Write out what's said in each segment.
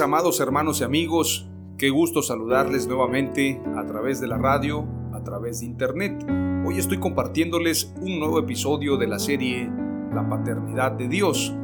Amados hermanos y amigos. Qué gusto saludarles nuevamente a través de la radio, a través de internet. Hoy estoy compartiéndoles un nuevo episodio de la serie La Paternidad de Dios.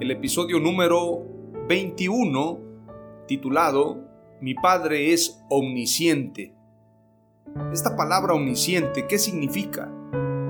El episodio número 21, titulado Mi Padre es omnisciente. Esta palabra omnisciente, ¿qué significa?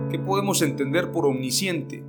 ¿Qué podemos entender por omnisciente?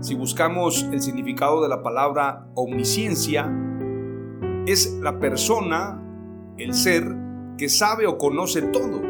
Si buscamos el significado de la palabra omnisciencia, es la persona, el ser, que sabe o conoce todo,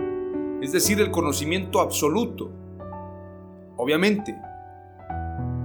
es decir, el conocimiento absoluto. Obviamente,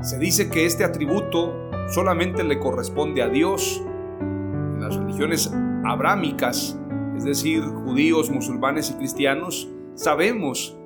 se dice que este atributo solamente le corresponde a Dios. En las religiones abrámicas, es decir, judíos, musulmanes y cristianos, sabemos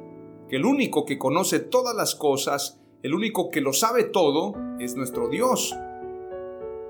que el único que conoce todas las cosas, el único que lo sabe todo, es nuestro Dios.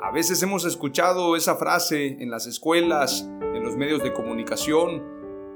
A veces hemos escuchado esa frase en las escuelas, en los medios de comunicación,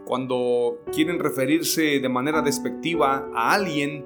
cuando quieren referirse de manera despectiva a alguien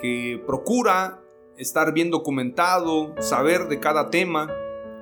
que procura estar bien documentado, saber de cada tema,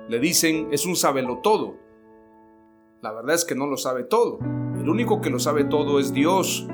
le dicen es un sabelo todo. La verdad es que no lo sabe todo. El único que lo sabe todo es Dios.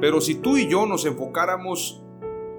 Pero si tú y yo nos enfocáramos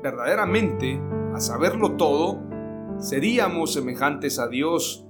verdaderamente a saberlo todo, seríamos semejantes a Dios.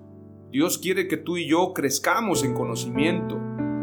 Dios quiere que tú y yo crezcamos en conocimiento.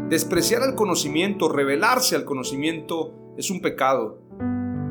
Despreciar el conocimiento, rebelarse al conocimiento, es un pecado.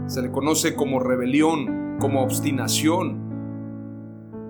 Se le conoce como rebelión, como obstinación.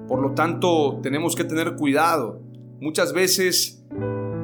Por lo tanto, tenemos que tener cuidado. Muchas veces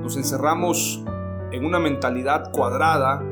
nos encerramos en una mentalidad cuadrada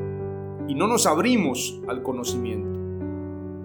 y no nos abrimos al conocimiento.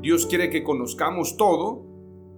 Dios quiere que conozcamos todo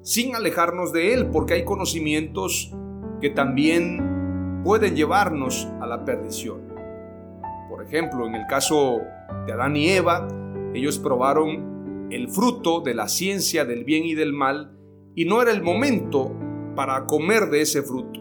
sin alejarnos de Él, porque hay conocimientos que también pueden llevarnos a la perdición. Por ejemplo, en el caso de Adán y Eva, ellos probaron el fruto de la ciencia del bien y del mal y no era el momento para comer de ese fruto.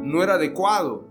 No era adecuado.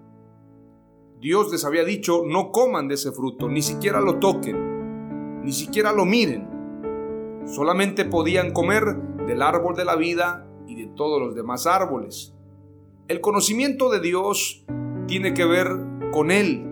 Dios les había dicho, no coman de ese fruto, ni siquiera lo toquen, ni siquiera lo miren. Solamente podían comer del árbol de la vida y de todos los demás árboles. El conocimiento de Dios tiene que ver con Él.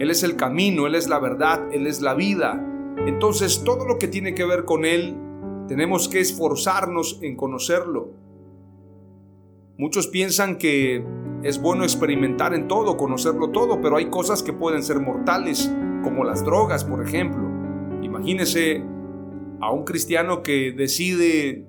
Él es el camino, Él es la verdad, Él es la vida. Entonces todo lo que tiene que ver con Él, tenemos que esforzarnos en conocerlo. Muchos piensan que es bueno experimentar en todo, conocerlo todo, pero hay cosas que pueden ser mortales, como las drogas, por ejemplo. Imagínese a un cristiano que decide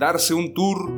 darse un tour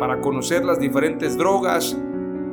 para conocer las diferentes drogas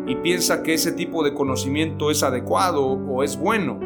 y piensa que ese tipo de conocimiento es adecuado o es bueno.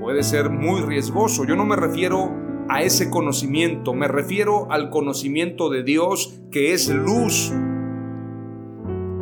Puede ser muy riesgoso. Yo no me refiero a ese conocimiento, me refiero al conocimiento de Dios que es luz.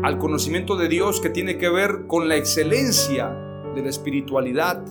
Al conocimiento de Dios que tiene que ver con la excelencia de la espiritualidad.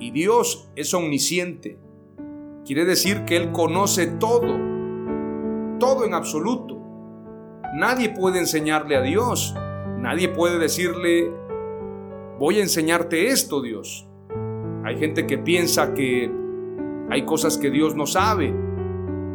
Y Dios es omnisciente. Quiere decir que Él conoce todo todo en absoluto. Nadie puede enseñarle a Dios. Nadie puede decirle, voy a enseñarte esto, Dios. Hay gente que piensa que hay cosas que Dios no sabe.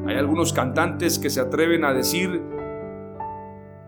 Hay algunos cantantes que se atreven a decir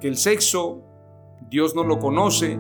que el sexo Dios no lo conoce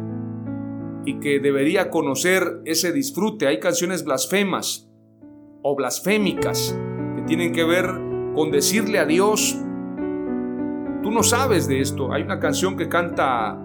y que debería conocer ese disfrute. Hay canciones blasfemas o blasfémicas que tienen que ver con decirle a Dios, tú no sabes de esto. Hay una canción que canta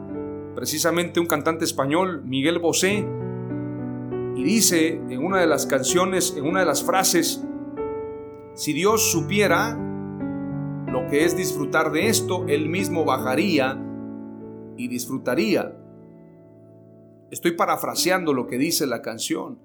precisamente un cantante español, Miguel Bosé, y dice en una de las canciones, en una de las frases, si Dios supiera lo que es disfrutar de esto, Él mismo bajaría y disfrutaría. Estoy parafraseando lo que dice la canción.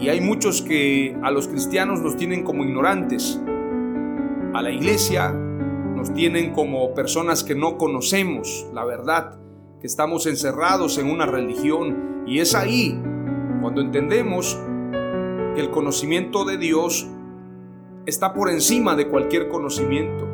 Y hay muchos que a los cristianos nos tienen como ignorantes. A la iglesia tienen como personas que no conocemos la verdad, que estamos encerrados en una religión. Y es ahí cuando entendemos que el conocimiento de Dios está por encima de cualquier conocimiento.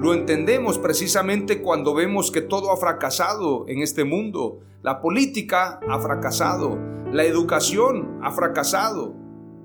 Lo entendemos precisamente cuando vemos que todo ha fracasado en este mundo. La política ha fracasado, la educación ha fracasado,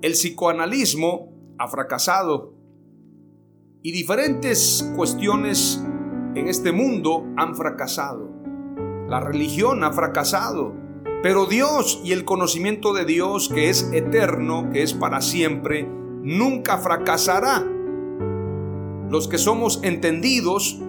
el psicoanalismo ha fracasado y diferentes cuestiones en este mundo han fracasado. La religión ha fracasado, pero Dios y el conocimiento de Dios que es eterno, que es para siempre, nunca fracasará. Los que somos entendidos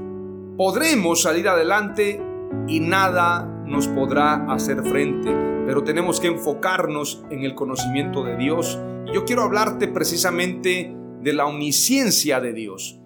podremos salir adelante y nada nos podrá hacer frente, pero tenemos que enfocarnos en el conocimiento de Dios. Y yo quiero hablarte precisamente de la omnisciencia de Dios.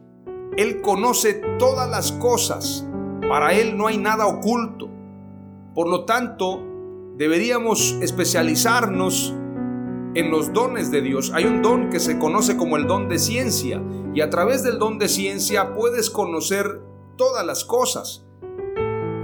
Él conoce todas las cosas, para Él no hay nada oculto. Por lo tanto, deberíamos especializarnos en los dones de Dios. Hay un don que se conoce como el don de ciencia y a través del don de ciencia puedes conocer todas las cosas,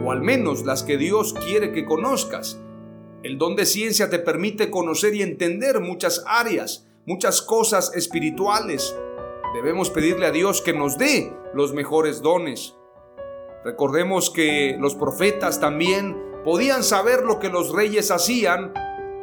o al menos las que Dios quiere que conozcas. El don de ciencia te permite conocer y entender muchas áreas, muchas cosas espirituales. Debemos pedirle a Dios que nos dé los mejores dones. Recordemos que los profetas también podían saber lo que los reyes hacían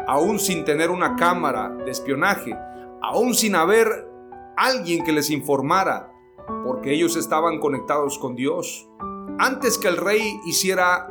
aún sin tener una cámara de espionaje, aún sin haber alguien que les informara, porque ellos estaban conectados con Dios. Antes que el rey hiciera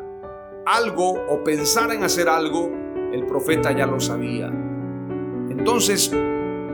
algo o pensara en hacer algo, el profeta ya lo sabía. Entonces,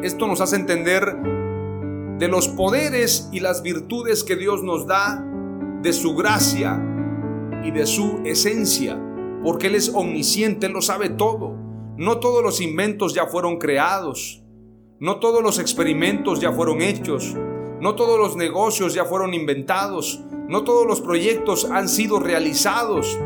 esto nos hace entender de los poderes y las virtudes que Dios nos da, de su gracia y de su esencia, porque Él es omnisciente, Él lo sabe todo. No todos los inventos ya fueron creados. No todos los experimentos ya fueron hechos. No todos los negocios ya fueron inventados. No todos los proyectos han sido realizados.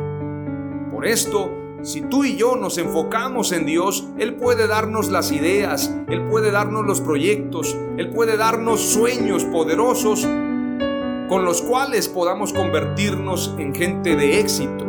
Por esto, si tú y yo nos enfocamos en Dios, Él puede darnos las ideas, Él puede darnos los proyectos, Él puede darnos sueños poderosos con los cuales podamos convertirnos en gente de éxito.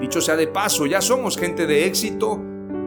Dicho sea de paso, ya somos gente de éxito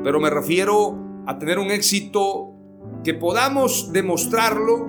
pero me refiero a tener un éxito que podamos demostrarlo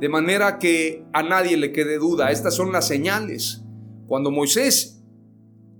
de manera que a nadie le quede duda. Estas son las señales. Cuando Moisés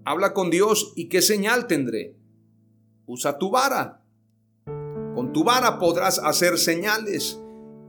habla con Dios, ¿y qué señal tendré? Usa tu vara. Con tu vara podrás hacer señales.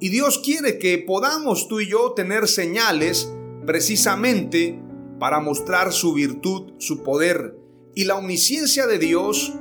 Y Dios quiere que podamos tú y yo tener señales precisamente para mostrar su virtud, su poder. Y la omnisciencia de Dios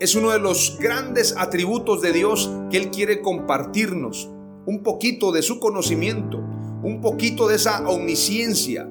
es uno de los grandes atributos de Dios que Él quiere compartirnos. Un poquito de su conocimiento, un poquito de esa omnisciencia,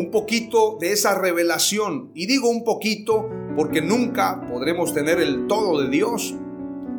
un poquito de esa revelación. Y digo un poquito porque nunca podremos tener el todo de Dios.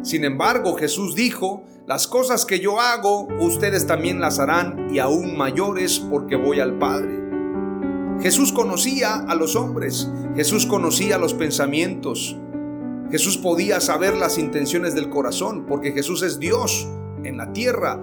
Sin embargo, Jesús dijo, las cosas que yo hago, ustedes también las harán y aún mayores porque voy al Padre. Jesús conocía a los hombres, Jesús conocía los pensamientos, Jesús podía saber las intenciones del corazón, porque Jesús es Dios en la tierra.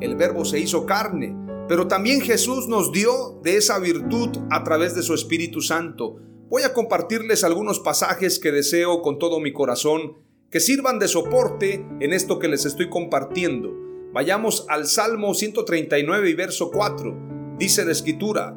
El verbo se hizo carne. Pero también Jesús nos dio de esa virtud a través de su Espíritu Santo. Voy a compartirles algunos pasajes que deseo con todo mi corazón que sirvan de soporte en esto que les estoy compartiendo. Vayamos al Salmo 139 y verso 4. Dice la Escritura,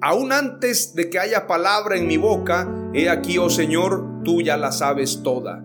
Aún antes de que haya palabra en mi boca, he aquí, oh Señor, tú ya la sabes toda.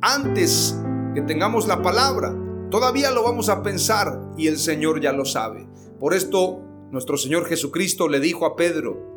Antes que tengamos la palabra, todavía lo vamos a pensar y el Señor ya lo sabe. Por esto, nuestro Señor Jesucristo le dijo a Pedro,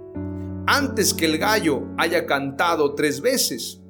antes que el gallo haya cantado tres veces.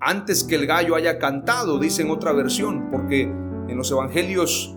Antes que el gallo haya cantado, dice en otra versión, porque en los evangelios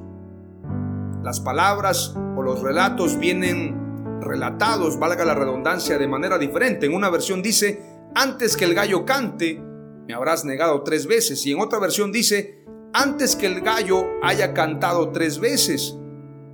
las palabras o los relatos vienen relatados, valga la redundancia, de manera diferente. En una versión dice, antes que el gallo cante, me habrás negado tres veces. Y en otra versión dice, antes que el gallo haya cantado tres veces,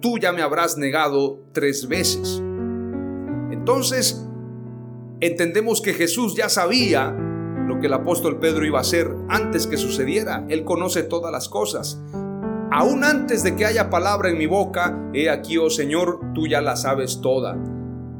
tú ya me habrás negado tres veces. Entonces, entendemos que Jesús ya sabía lo que el apóstol Pedro iba a hacer antes que sucediera. Él conoce todas las cosas. Aún antes de que haya palabra en mi boca, he aquí, oh Señor, tú ya la sabes toda.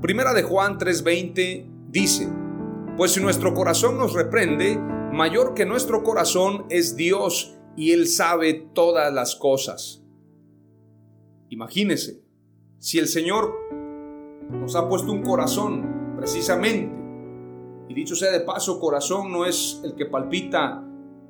Primera de Juan 3:20 dice, pues si nuestro corazón nos reprende, mayor que nuestro corazón es Dios y Él sabe todas las cosas. Imagínese, si el Señor nos ha puesto un corazón precisamente, y dicho sea de paso, corazón no es el que palpita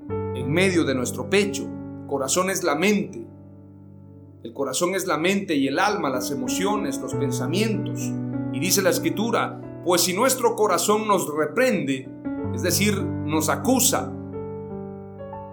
en medio de nuestro pecho, corazón es la mente. El corazón es la mente y el alma, las emociones, los pensamientos. Y dice la escritura, pues si nuestro corazón nos reprende, es decir, nos acusa,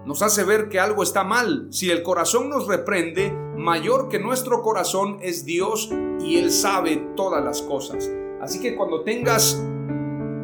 nos hace ver que algo está mal. Si el corazón nos reprende, mayor que nuestro corazón es Dios y Él sabe todas las cosas. Así que cuando tengas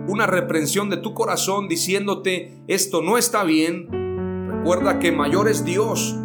una reprensión de tu corazón diciéndote esto no está bien, recuerda que mayor es Dios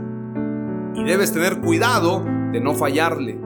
y debes tener cuidado de no fallarle.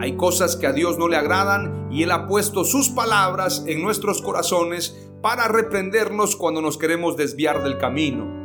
Hay cosas que a Dios no le agradan y Él ha puesto sus palabras en nuestros corazones para reprendernos cuando nos queremos desviar del camino.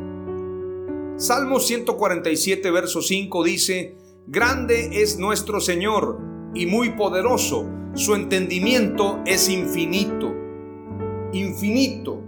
Salmo 147, verso 5 dice, Grande es nuestro Señor y muy poderoso, su entendimiento es infinito infinito,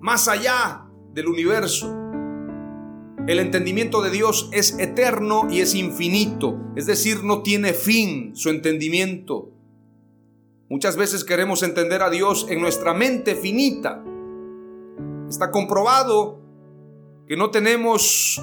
más allá del universo. El entendimiento de Dios es eterno y es infinito, es decir, no tiene fin su entendimiento. Muchas veces queremos entender a Dios en nuestra mente finita. Está comprobado que no tenemos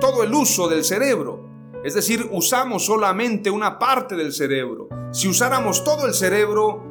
todo el uso del cerebro, es decir, usamos solamente una parte del cerebro. Si usáramos todo el cerebro,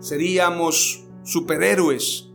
seríamos superhéroes.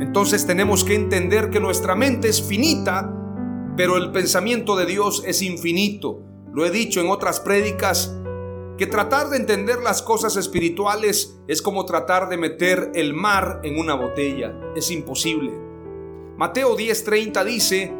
Entonces tenemos que entender que nuestra mente es finita, pero el pensamiento de Dios es infinito. Lo he dicho en otras prédicas, que tratar de entender las cosas espirituales es como tratar de meter el mar en una botella. Es imposible. Mateo 10:30 dice,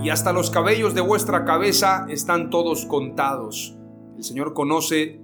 y hasta los cabellos de vuestra cabeza están todos contados. El Señor conoce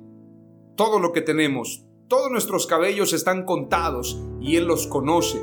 todo lo que tenemos, todos nuestros cabellos están contados y Él los conoce.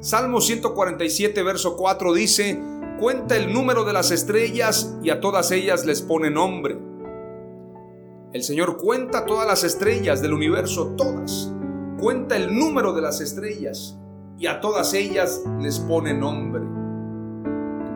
Salmo 147, verso 4 dice, cuenta el número de las estrellas y a todas ellas les pone nombre. El Señor cuenta todas las estrellas del universo, todas. Cuenta el número de las estrellas y a todas ellas les pone nombre.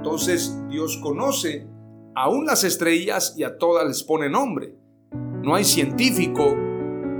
Entonces Dios conoce aún las estrellas y a todas les pone nombre. No hay científico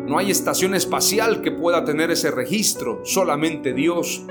no hay estación espacial que pueda tener ese registro, solamente Dios.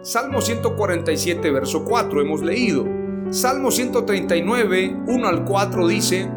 Salmo 147, verso 4 hemos leído. Salmo 139, 1 al 4 dice,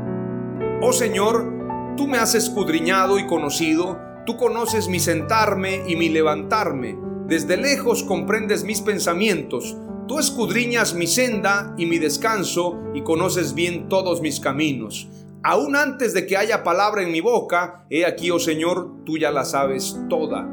Oh Señor, tú me has escudriñado y conocido, tú conoces mi sentarme y mi levantarme, desde lejos comprendes mis pensamientos, tú escudriñas mi senda y mi descanso y conoces bien todos mis caminos aún antes de que haya palabra en mi boca, he aquí, oh Señor, tú ya la sabes toda.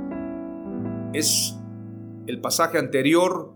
Es el pasaje anterior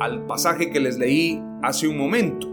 al pasaje que les leí hace un momento.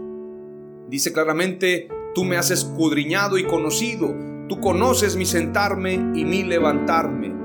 Dice claramente, tú me has escudriñado y conocido, tú conoces mi sentarme y mi levantarme.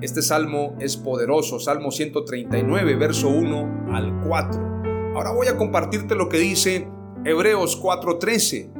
Este salmo es poderoso, Salmo 139, verso 1 al 4. Ahora voy a compartirte lo que dice Hebreos 4:13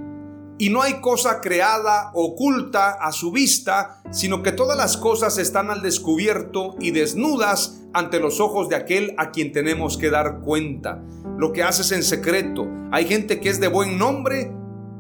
y no hay cosa creada oculta a su vista, sino que todas las cosas están al descubierto y desnudas ante los ojos de aquel a quien tenemos que dar cuenta. Lo que haces en secreto. Hay gente que es de buen nombre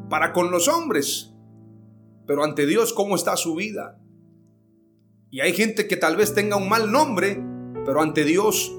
para con los hombres, pero ante Dios, ¿cómo está su vida? Y hay gente que tal vez tenga un mal nombre, pero ante Dios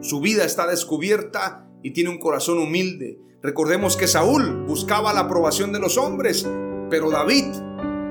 su vida está descubierta y tiene un corazón humilde. Recordemos que Saúl buscaba la aprobación de los hombres, pero David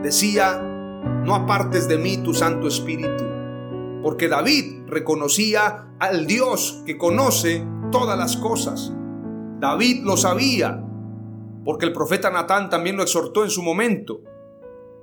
decía, no apartes de mí tu Santo Espíritu. Porque David reconocía al Dios que conoce todas las cosas. David lo sabía, porque el profeta Natán también lo exhortó en su momento.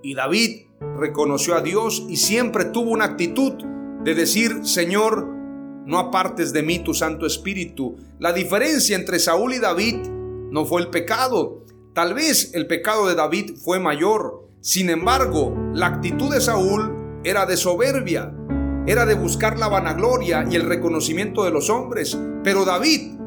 Y David reconoció a Dios y siempre tuvo una actitud de decir, Señor, no apartes de mí tu Santo Espíritu. La diferencia entre Saúl y David no fue el pecado. Tal vez el pecado de David fue mayor. Sin embargo, la actitud de Saúl era de soberbia, era de buscar la vanagloria y el reconocimiento de los hombres. Pero David,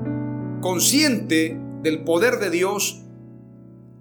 consciente del poder de Dios,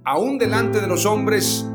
aún delante de los hombres,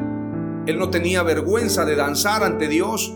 él no tenía vergüenza de danzar ante Dios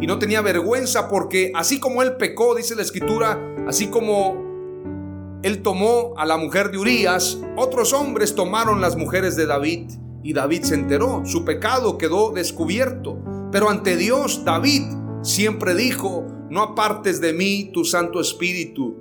y no tenía vergüenza porque así como él pecó, dice la escritura, así como él tomó a la mujer de Urías, otros hombres tomaron las mujeres de David y David se enteró, su pecado quedó descubierto. Pero ante Dios David siempre dijo, no apartes de mí tu Santo Espíritu,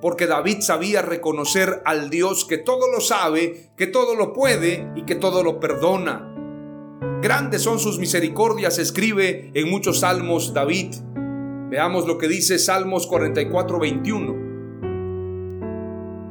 porque David sabía reconocer al Dios que todo lo sabe, que todo lo puede y que todo lo perdona. Grandes son sus misericordias, escribe en muchos salmos David. Veamos lo que dice Salmos 44, 21.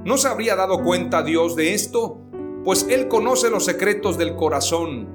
¿No se habría dado cuenta Dios de esto? Pues Él conoce los secretos del corazón.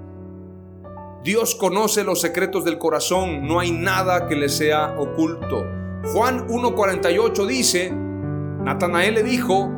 Dios conoce los secretos del corazón, no hay nada que le sea oculto. Juan 1.48 dice, Natanael le dijo,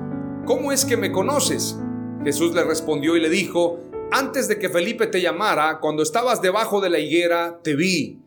¿cómo es que me conoces? Jesús le respondió y le dijo, antes de que Felipe te llamara, cuando estabas debajo de la higuera, te vi.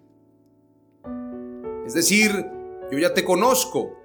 Es decir, yo ya te conozco.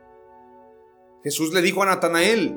Jesús le dijo a Natanael,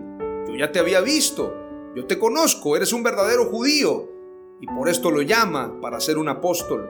yo ya te había visto, yo te conozco, eres un verdadero judío, y por esto lo llama para ser un apóstol.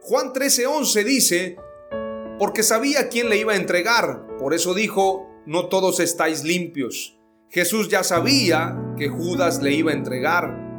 Juan 13:11 dice, porque sabía quién le iba a entregar, por eso dijo, no todos estáis limpios. Jesús ya sabía que Judas le iba a entregar.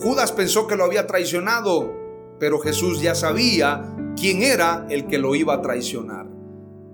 Judas pensó que lo había traicionado, pero Jesús ya sabía quién era el que lo iba a traicionar.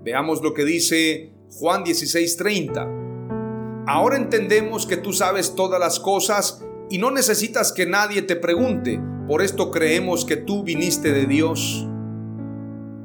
Veamos lo que dice Juan 16:30. Ahora entendemos que tú sabes todas las cosas y no necesitas que nadie te pregunte. Por esto creemos que tú viniste de Dios.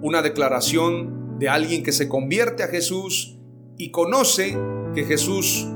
Una declaración de alguien que se convierte a Jesús y conoce que Jesús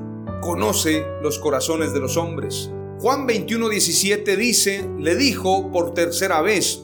conoce los corazones de los hombres. Juan 21, 17 dice, le dijo por tercera vez,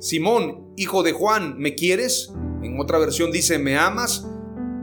Simón, hijo de Juan, ¿me quieres? En otra versión dice, ¿me amas?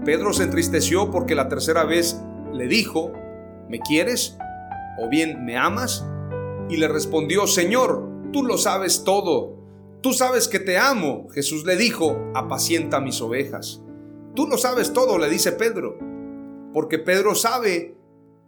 Pedro se entristeció porque la tercera vez le dijo, ¿me quieres? O bien, ¿me amas? Y le respondió, Señor, tú lo sabes todo. Tú sabes que te amo. Jesús le dijo, apacienta mis ovejas. Tú lo sabes todo, le dice Pedro. Porque Pedro sabe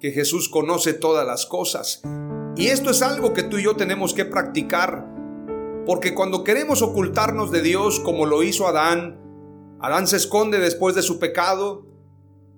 que Jesús conoce todas las cosas. Y esto es algo que tú y yo tenemos que practicar, porque cuando queremos ocultarnos de Dios como lo hizo Adán, Adán se esconde después de su pecado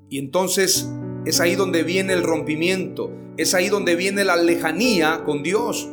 y entonces es ahí donde viene el rompimiento, es ahí donde viene la lejanía con Dios.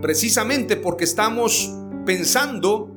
Precisamente porque estamos pensando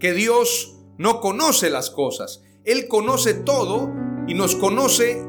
que Dios no conoce las cosas. Él conoce todo y nos conoce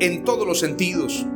en todos los sentidos.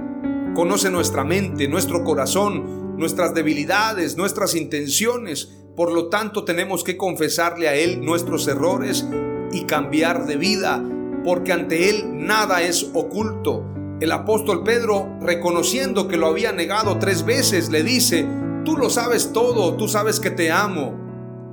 Conoce nuestra mente, nuestro corazón, nuestras debilidades, nuestras intenciones. Por lo tanto, tenemos que confesarle a Él nuestros errores y cambiar de vida, porque ante Él nada es oculto. El apóstol Pedro, reconociendo que lo había negado tres veces, le dice, tú lo sabes todo, tú sabes que te amo.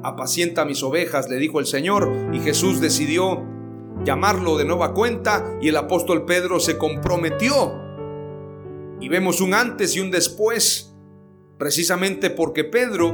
Apacienta mis ovejas, le dijo el Señor, y Jesús decidió llamarlo de nueva cuenta y el apóstol Pedro se comprometió. Y vemos un antes y un después, precisamente porque Pedro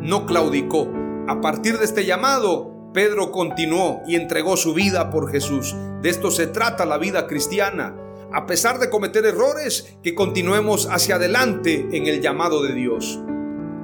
no claudicó. A partir de este llamado, Pedro continuó y entregó su vida por Jesús. De esto se trata la vida cristiana. A pesar de cometer errores, que continuemos hacia adelante en el llamado de Dios.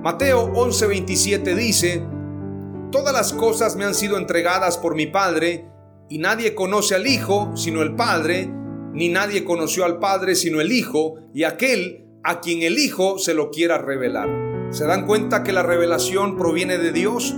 Mateo 11:27 dice, Todas las cosas me han sido entregadas por mi Padre, y nadie conoce al Hijo sino el Padre, ni nadie conoció al Padre sino el Hijo, y aquel a quien el Hijo se lo quiera revelar. ¿Se dan cuenta que la revelación proviene de Dios?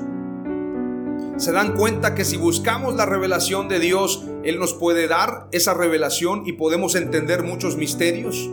¿Se dan cuenta que si buscamos la revelación de Dios, Él nos puede dar esa revelación y podemos entender muchos misterios?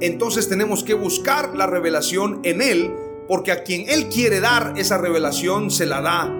Entonces tenemos que buscar la revelación en Él porque a quien Él quiere dar esa revelación se la da.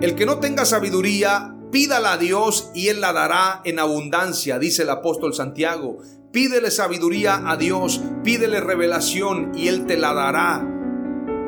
El que no tenga sabiduría, pídala a Dios y Él la dará en abundancia, dice el apóstol Santiago. Pídele sabiduría a Dios, pídele revelación y Él te la dará.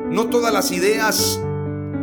No todas las ideas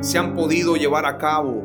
se han podido llevar a cabo.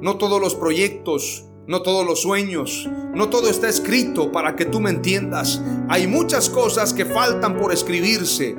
No todos los proyectos, no todos los sueños, no todo está escrito para que tú me entiendas. Hay muchas cosas que faltan por escribirse.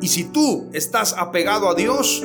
Y si tú estás apegado a Dios,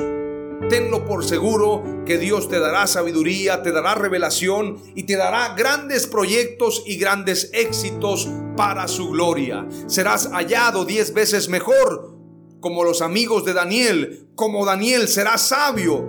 tenlo por seguro que Dios te dará sabiduría, te dará revelación y te dará grandes proyectos y grandes éxitos para su gloria. Serás hallado diez veces mejor como los amigos de Daniel, como Daniel será sabio,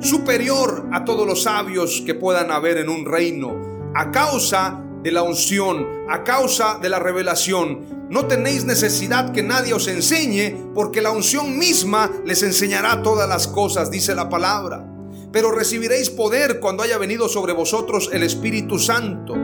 superior a todos los sabios que puedan haber en un reino, a causa de la unción, a causa de la revelación. No tenéis necesidad que nadie os enseñe, porque la unción misma les enseñará todas las cosas, dice la palabra. Pero recibiréis poder cuando haya venido sobre vosotros el Espíritu Santo.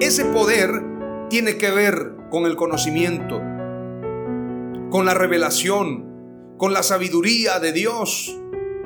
Ese poder tiene que ver con el conocimiento, con la revelación, con la sabiduría de Dios,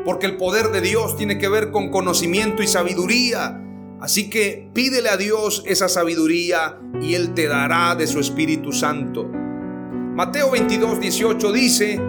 porque el poder de Dios tiene que ver con conocimiento y sabiduría. Así que pídele a Dios esa sabiduría y Él te dará de su Espíritu Santo. Mateo 22, 18 dice,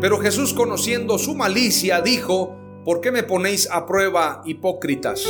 pero Jesús conociendo su malicia dijo, ¿por qué me ponéis a prueba hipócritas?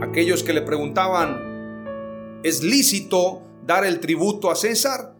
Aquellos que le preguntaban, ¿es lícito dar el tributo a César?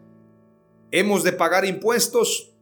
¿Hemos de pagar impuestos?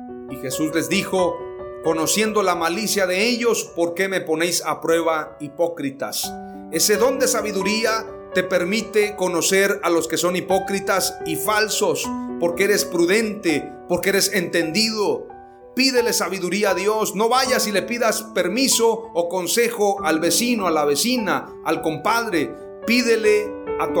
Y Jesús les dijo, conociendo la malicia de ellos, ¿por qué me ponéis a prueba hipócritas? Ese don de sabiduría te permite conocer a los que son hipócritas y falsos, porque eres prudente, porque eres entendido. Pídele sabiduría a Dios, no vayas y le pidas permiso o consejo al vecino, a la vecina, al compadre. Pídele a tu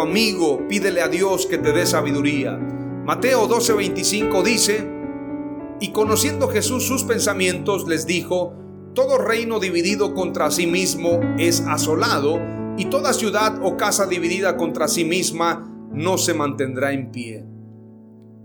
amigo, pídele a Dios que te dé sabiduría. Mateo 12:25 dice, y conociendo Jesús sus pensamientos, les dijo, todo reino dividido contra sí mismo es asolado, y toda ciudad o casa dividida contra sí misma no se mantendrá en pie.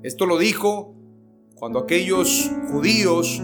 Esto lo dijo cuando aquellos judíos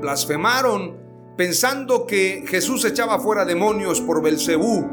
blasfemaron pensando que Jesús echaba fuera demonios por Belcebú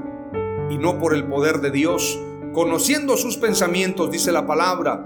y no por el poder de Dios. Conociendo sus pensamientos, dice la palabra,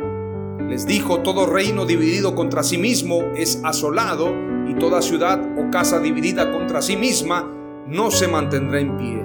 les dijo, todo reino dividido contra sí mismo es asolado y toda ciudad o casa dividida contra sí misma no se mantendrá en pie.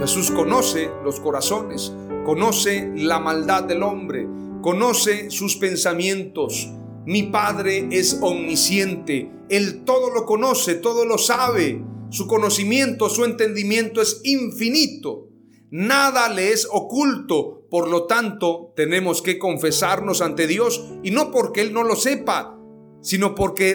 Jesús conoce los corazones, conoce la maldad del hombre, conoce sus pensamientos. Mi Padre es omnisciente, Él todo lo conoce, todo lo sabe. Su conocimiento, su entendimiento es infinito. Nada le es oculto. Por lo tanto, tenemos que confesarnos ante Dios y no porque Él no lo sepa, sino porque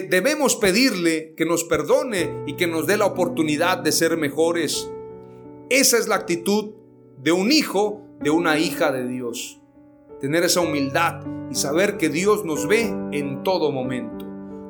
debemos pedirle que nos perdone y que nos dé la oportunidad de ser mejores. Esa es la actitud de un hijo, de una hija de Dios. Tener esa humildad y saber que Dios nos ve en todo momento.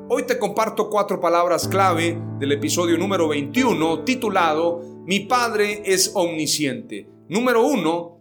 Hoy te comparto cuatro palabras clave del episodio número 21 titulado Mi Padre es omnisciente. Número uno,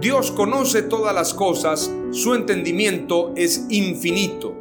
Dios conoce todas las cosas, su entendimiento es infinito.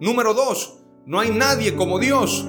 Número dos, no hay nadie como Dios,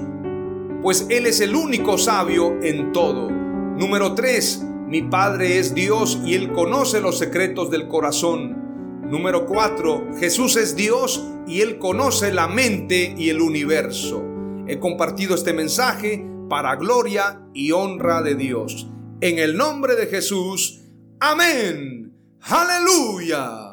pues Él es el único sabio en todo. Número 3. Mi Padre es Dios y Él conoce los secretos del corazón. Número 4. Jesús es Dios y Él conoce la mente y el universo. He compartido este mensaje para gloria y honra de Dios. En el nombre de Jesús. Amén. Aleluya.